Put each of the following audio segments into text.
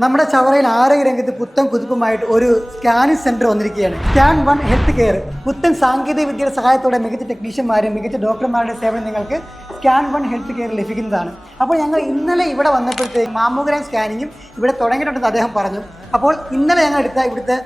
നമ്മുടെ ചവറയിൽ ആരോഗ്യ രംഗത്ത് പുത്തൻ കുതിപ്പുമായിട്ട് ഒരു സ്കാനിംഗ് സെന്റർ വന്നിരിക്കുകയാണ്. സ്കാൻ വൺ ഹെൽത്ത് കെയർ പുത്തൻ സാങ്കേതിക വിദ്യയുടെ സഹായത്തോടെ മികച്ച ടെക്നീഷ്യന്മാരും മികച്ച ഡോക്ടർമാരുടെ സേവനം നിങ്ങൾക്ക് സ്കാൻ വൺ ഹെൽത്ത് കെയർ ലഭിക്കുന്നതാണ്. അപ്പോൾ ഞങ്ങൾ ഇന്നലെ ഇവിടെ വന്നപ്പോഴത്തേക്ക് മാമോഗ്രാം സ്കാനിങ്ങും ഇവിടെ തുടങ്ങിയിട്ടുണ്ടെന്ന് അദ്ദേഹം പറഞ്ഞു. അപ്പോൾ ഇന്നലെ ഞങ്ങൾ എടുത്ത ഇവിടുത്തെ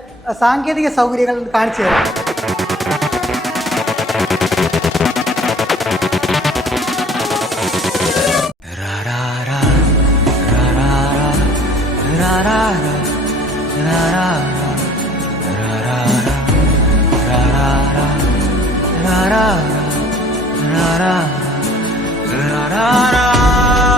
സാങ്കേതിക സൗകര്യങ്ങൾ കാണിച്ചു തരാം.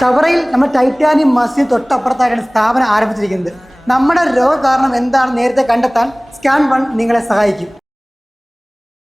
ചവറയിൽ നമ്മൾ ടൈറ്റാനിയം മസ്ജിദ് തൊട്ടപ്പുറത്തായിട്ടാണ് സ്ഥാപനം ആരംഭിച്ചിരിക്കുന്നത്. നമ്മുടെ രോഗ കാരണം എന്താണെന്ന് നേരത്തെ കണ്ടെത്താൻ സ്കാൻ വൺ നിങ്ങളെ സഹായിക്കും.